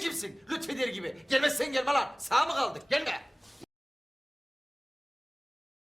Kimsin? Lütfeder gibi. Gelmezsen gelme lan. Sağ mı kaldık? Gelme.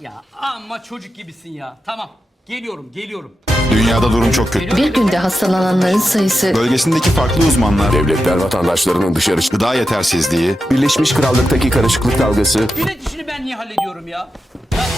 Ya amma çocuk gibisin ya. Tamam. Geliyorum, geliyorum. Dünyada durum çok kötü. Bir günde hastalananların sayısı Bölgesindeki farklı uzmanlar Devletler vatandaşlarının dışarı gıda yetersizliği, Birleşmiş Krallık'taki karışıklık dalgası Yine dişini ben niye hallediyorum ya?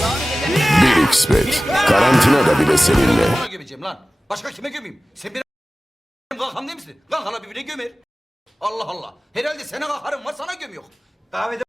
Kadar... 1xbet. Karantina da bile seninle. Başka kime gömeyim? Sen benim kankam değil misin? Kankana birbirine gömer. Allah Allah. Herhalde senin kankarın var sana gömüyor. Kahvede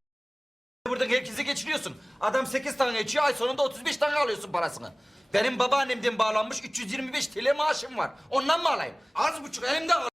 buradan herkese geçiriyorsun. Adam 8 tane içiyor ay sonunda 35 tane alıyorsun parasını. Benim babaannemden bağlanmış 325 TL maaşım var. Ondan mı alayım? Az buçuk elimde kal.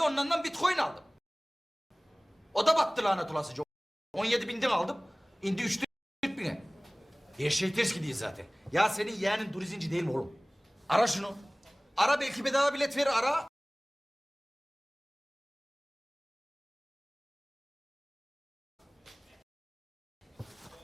Ondan da bitcoin aldım. O da battı lanet olasıca. 17 binden aldım. İndi 3 bine. Her şey ters gidiyor zaten. Ya senin yeğenin durizinci değil mi oğlum? Ara şunu. Ara belki bedava bilet verir ara.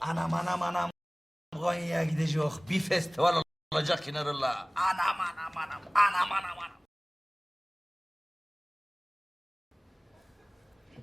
Anam anam anam. Konya'ya gidecek. Bir festival olacak kenarında. Anam anam anam. Anam anam anam.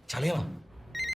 Çalıyor mu?